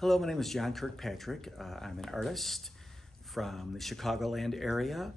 Hello, my name is John Kirkpatrick. Uh, I'm an artist from the Chicagoland area,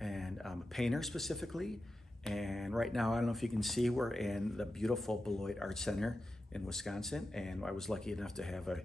and I'm a painter specifically. And right now, I don't know if you can see, we're in the beautiful Beloit Art Center in Wisconsin, and I was lucky enough to have a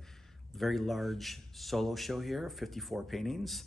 very large solo show here, 54 paintings.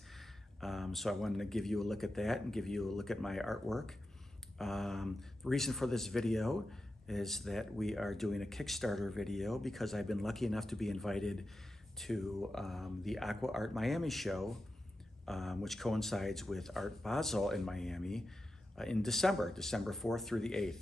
Um, so I wanted to give you a look at that and give you a look at my artwork. Um, the reason for this video is that we are doing a Kickstarter video because I've been lucky enough to be invited to um, the Aqua Art Miami show, um, which coincides with Art Basel in Miami uh, in December, December 4th through the 8th.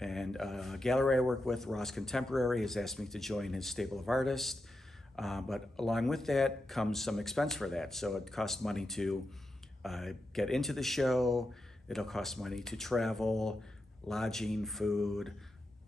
And uh, a gallery I work with, Ross Contemporary, has asked me to join his stable of artists. Uh, but along with that comes some expense for that. So it costs money to uh, get into the show, it'll cost money to travel, lodging, food,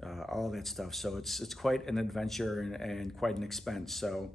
uh, all that stuff. So it's it's quite an adventure and, and quite an expense. So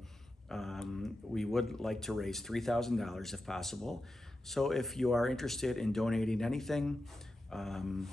um, we would like to raise three thousand dollars if possible. So if you are interested in donating anything, um,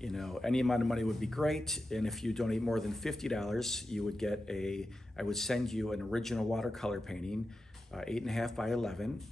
you know any amount of money would be great. And if you donate more than fifty dollars, you would get a I would send you an original watercolor painting, uh, eight and a half by eleven.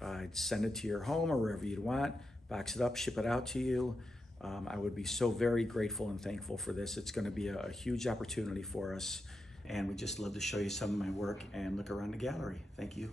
I'd send it to your home or wherever you'd want, box it up, ship it out to you. Um, I would be so very grateful and thankful for this. It's going to be a, a, huge opportunity for us. And we just love to show you some of my work and look around the gallery. Thank you.